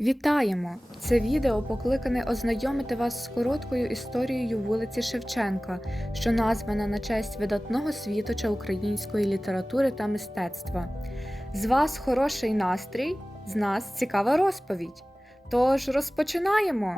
Вітаємо! Це відео покликане ознайомити вас з короткою історією вулиці Шевченка, що названа на честь видатного світоча української літератури та мистецтва. З вас хороший настрій, з нас цікава розповідь. Тож розпочинаємо!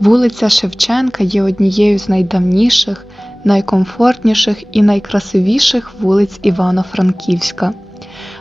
Вулиця Шевченка є однією з найдавніших, найкомфортніших і найкрасивіших вулиць Івано-Франківська.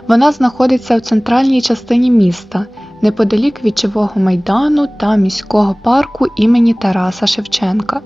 Вона знаходиться в центральній частині міста, неподалік Вічового майдану та міського парку імені Тараса Шевченка.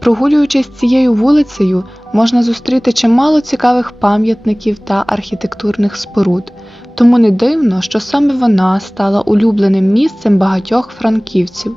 Прогулюючись цією вулицею, можна зустріти чимало цікавих пам'ятників та архітектурних споруд, тому не дивно, що саме вона стала улюбленим місцем багатьох франківців.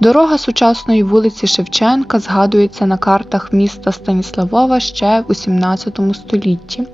Дорога сучасної вулиці Шевченка згадується на картах міста Станіславова ще в XVII столітті.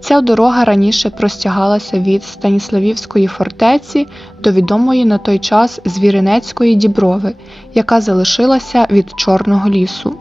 Ця дорога раніше простягалася від Станіславівської фортеці до відомої на той час Звіринецької діброви, яка залишилася від Чорного лісу.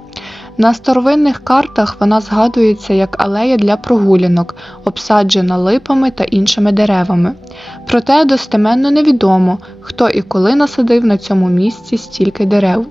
На старовинних картах вона згадується як алея для прогулянок, обсаджена липами та іншими деревами. Проте достеменно невідомо, хто і коли насадив на цьому місці стільки дерев.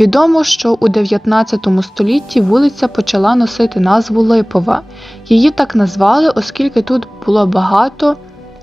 Відомо, що у 19 столітті вулиця почала носити назву Липова. Її так назвали, оскільки тут було багато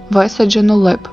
висаджено лип.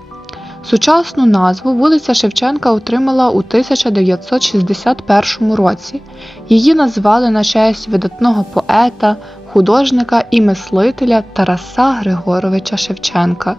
Сучасну назву вулиця Шевченка отримала у 1961 році. Її назвали на честь видатного поета, художника і мислителя Тараса Григоровича Шевченка.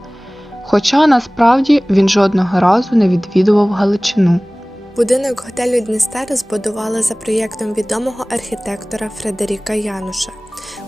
Хоча насправді він жодного разу не відвідував Галичину. Будинок готелю Дністер збудували за проєктом відомого архітектора Фредеріка Януша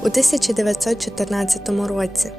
у 1914 році.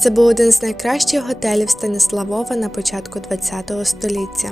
Це був один з найкращих готелів Станіславова на початку ХХ століття.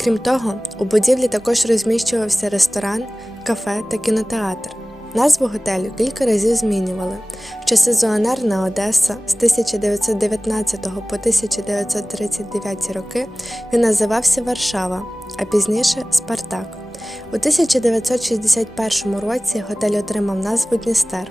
Крім того, у будівлі також розміщувався ресторан, кафе та кінотеатр. Назву готелю кілька разів змінювали. В часи ЗОНР на Одеса з 1919 по 1939 роки він називався Варшава, а пізніше Спартак. У 1961 році готель отримав назву Дністер.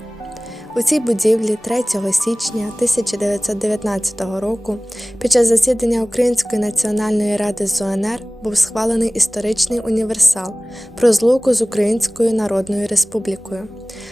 У цій будівлі 3 січня 1919 року під час засідання Української національної ради ЗОНР був схвалений історичний універсал про злуку з Українською Народною Республікою.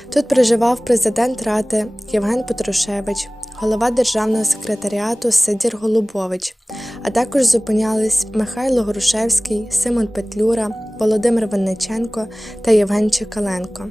Тут проживав президент Ради Євген Петрушевич, голова Державного секретаріату Сидір Голубович, а також зупинялись Михайло Грушевський, Симон Петлюра, Володимир Винниченко та Євген Чекаленко.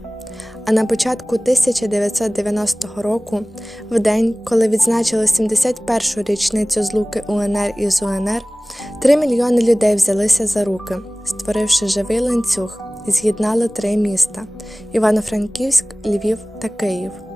А на початку 1990 року, в день, коли відзначили 71-шу річницю злуки УНР із УНР, 3 мільйони людей взялися за руки, створивши живий ланцюг, і з'єднали три міста: Івано-Франківськ, Львів та Київ.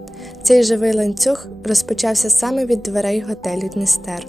Цей живий ланцюг розпочався саме від дверей готелю Дністер.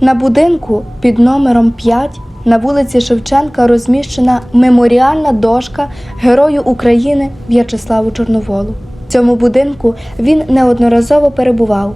На будинку під номером 5 на вулиці Шевченка розміщена меморіальна дошка Герою України В'ячеславу Чорноволу. В цьому будинку він неодноразово перебував.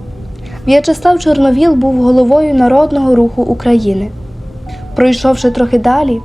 В'ячеслав Чорновіл був головою Народного руху України. Пройшовши трохи далі,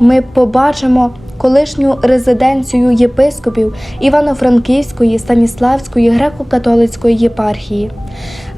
ми побачимо колишню резиденцію єпископів Івано-Франківської Станіславської греко-католицької єпархії.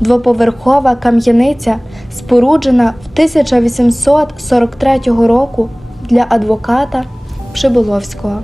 Двоповерхова кам'яниця, споруджена в 1843 року для адвоката Пшиболовського.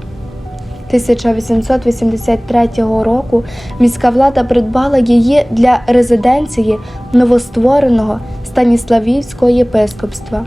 1883 року міська влада придбала її для резиденції новоствореного Станіславівського єпископства.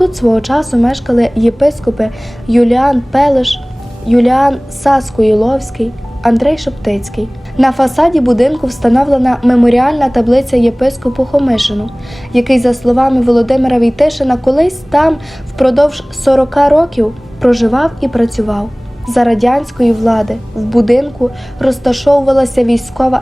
Тут свого часу мешкали єпископи Юліан Пелеш, Юліан Саско-Іловський, Андрей Шептицький. На фасаді будинку встановлена меморіальна таблиця єпископу Хомишину, який, за словами Володимира Війтишина, колись там впродовж 40 років проживав і працював. За радянської влади в будинку розташовувалася військова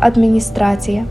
адміністрація.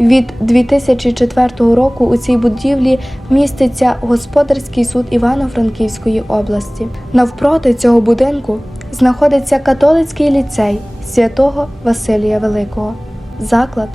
Від 2004 року у цій будівлі міститься господарський суд Івано-Франківської області. Навпроти цього будинку знаходиться католицький ліцей святого Василія Великого, заклад,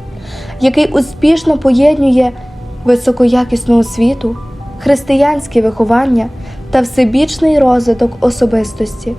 який успішно поєднує високоякісну освіту, християнське виховання та всебічний розвиток особистості.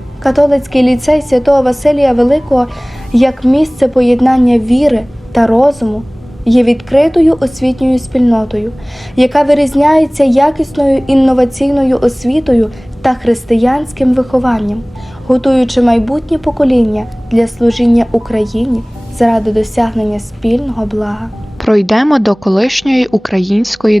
Католицький ліцей святого Василія Великого як місце поєднання віри та розуму є відкритою освітньою спільнотою, яка вирізняється якісною інноваційною освітою та християнським вихованням, готуючи майбутнє покоління для служіння Україні заради досягнення спільного блага. Пройдемо до колишньої української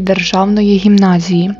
державної гімназії.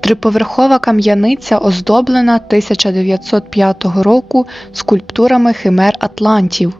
Триповерхова кам'яниця оздоблена 1905 року скульптурами химер Атлантів,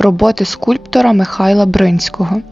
роботи скульптора Михайла Бринського.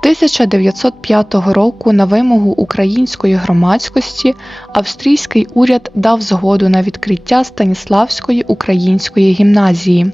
1905 року на вимогу української громадськості австрійський уряд дав згоду на відкриття Станіславської української гімназії.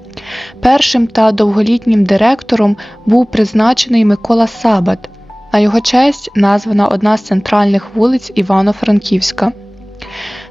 Першим та довголітнім директором був призначений Микола Сабат. На його честь названа одна з центральних вулиць Івано-Франківська.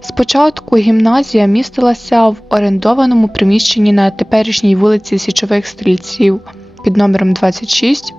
Спочатку гімназія містилася в орендованому приміщенні на теперішній вулиці Січових Стрільців під номером 26,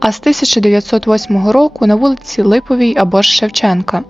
а з 1908 року на вулиці Липовій або ж Шевченка,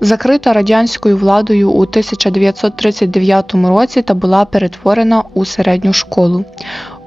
закрита радянською владою у 1939 році та була перетворена у середню школу.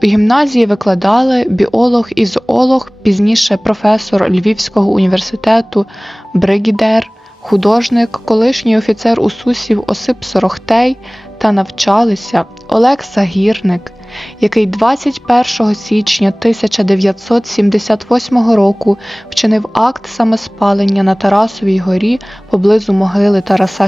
У гімназії викладали біолог і зоолог, пізніше професор Львівського університету Бригідер, художник, колишній офіцер УСУСів Осип Сорохтей та навчалися Олекса Гірник, який 21 січня 1978 року вчинив акт самоспалення на Тарасовій горі поблизу могили Тараса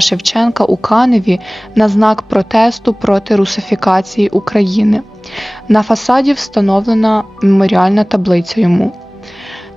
Шевченка у Каневі на знак протесту проти русифікації України. На фасаді встановлена меморіальна таблиця йому.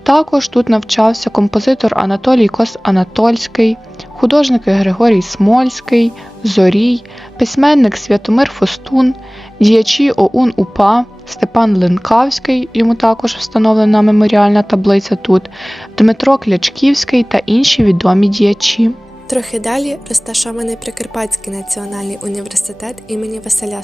Також тут навчався композитор Анатолій Кос Анатольський, художники Григорій Смольський, Зорій, письменник Святомир Фостун, діячі ОУН УПА, Степан Ленкавський, йому також встановлена меморіальна таблиця тут, Дмитро Клячківський та інші відомі діячі. Трохи далі розташований Прикарпатський національний університет імені Василя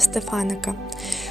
Стефаника.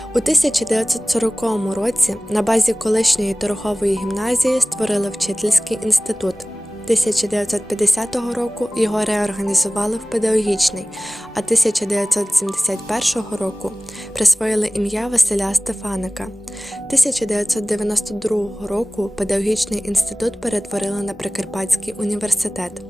У 1940 році на базі колишньої торгової гімназії створили вчительський інститут. 1950 року його реорганізували в педагогічний, а 1971 року присвоїли ім'я Василя Стефаника. 1992 року педагогічний інститут перетворили на Прикарпатський університет.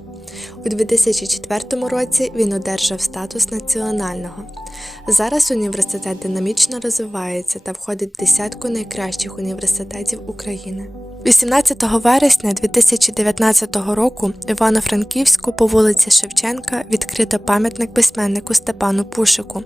У 2004 році він одержав статус національного. Зараз університет динамічно розвивається та входить в десятку найкращих університетів України. 18 вересня 2019 року Івано-Франківську по вулиці Шевченка відкрито пам'ятник письменнику Степану Пушику.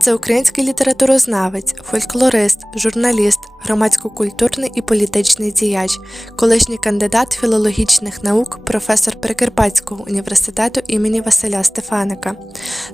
Це український літературознавець, фольклорист, журналіст, громадсько-культурний і політичний діяч, колишній кандидат філологічних наук, професор Прикарпатського університету імені Василя Стефаника,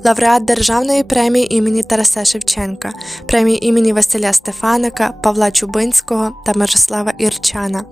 лауреат Державної премії імені Тараса Шевченка, премії імені Василя Стефаника, Павла Чубинського та Мирослава Ірчана,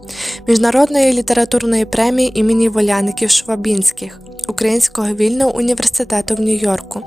Міжнародної літературної премії імені Воляників Швабінських. Українського вільного університету в Нью-Йорку,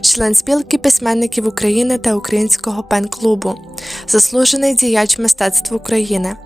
член спілки письменників України та Українського пен-клубу, заслужений діяч мистецтв України.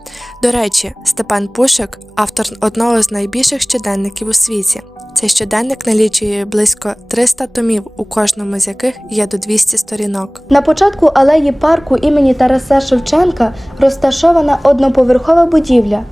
До речі, Степан Пушик автор одного з найбільших щоденників у світі. Цей щоденник налічує близько 300 томів, у кожному з яких є до 200 сторінок. На початку алеї парку імені Тараса Шевченка розташована одноповерхова будівля.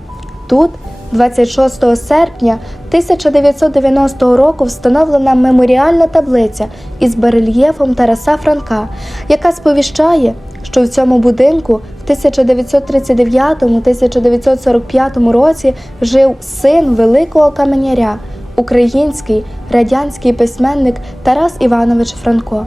Тут, 26 серпня 1990 року, встановлена меморіальна таблиця із барельєфом Тараса Франка, яка сповіщає, що в цьому будинку в 1939-1945 році жив син великого каменяря, український радянський письменник Тарас Іванович Франко.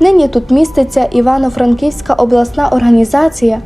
Нині тут міститься Івано-Франківська обласна організація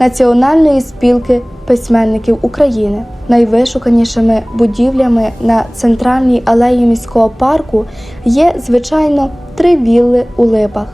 Національної спілки письменників України. Найвишуканішими будівлями на центральній алеї міського парку є, звичайно, три вілли у липах.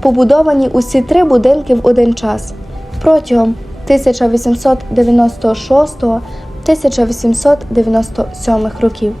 Побудовані усі три будинки в один час протягом 1896-1897 років.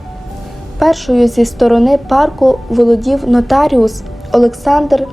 Першою зі сторони парку володів нотаріус Олександр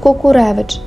Кокуревич,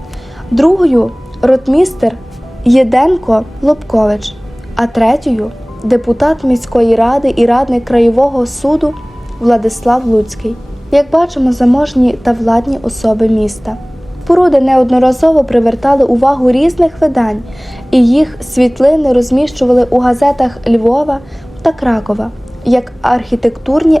другою ротмістер Єденко Лобкович, а третьою депутат міської ради і радник краєвого суду Владислав Луцький. Як бачимо, заможні та владні особи міста. Споруди неодноразово привертали увагу різних видань, і їх світлини розміщували у газетах Львова та Кракова як архітектурні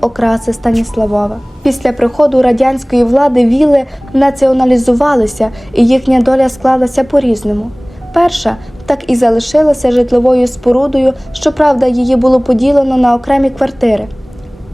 окраси Станіславова. Після приходу радянської влади віли націоналізувалися, і їхня доля склалася по-різному. Перша так і залишилася житловою спорудою, щоправда, її було поділено на окремі квартири.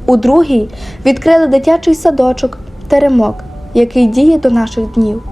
У другій відкрили дитячий садочок Теремок, який діє до наших днів.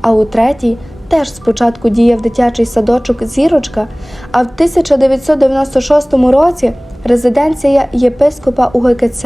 А у третій теж спочатку діяв дитячий садочок Зірочка, а в 1996 році резиденція єпископа УГКЦ.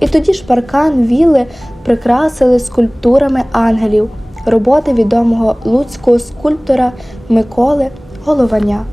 І тоді ж паркан вілли прикрасили скульптурами ангелів, роботи відомого луцького скульптора Миколи Голованя.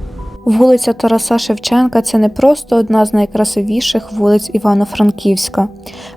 Вулиця Тараса Шевченка це не просто одна з найкрасивіших вулиць Івано-Франківська.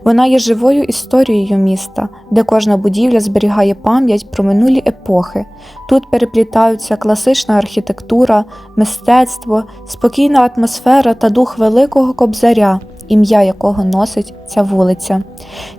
Вона є живою історією міста, де кожна будівля зберігає пам'ять про минулі епохи. Тут переплітаються класична архітектура, мистецтво, спокійна атмосфера та дух великого кобзаря, ім'я якого носить ця вулиця.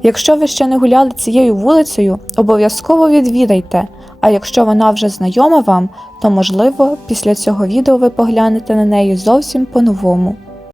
Якщо ви ще не гуляли цією вулицею, обов'язково відвідайте. А якщо вона вже знайома вам, то можливо після цього відео ви поглянете на неї зовсім по-новому.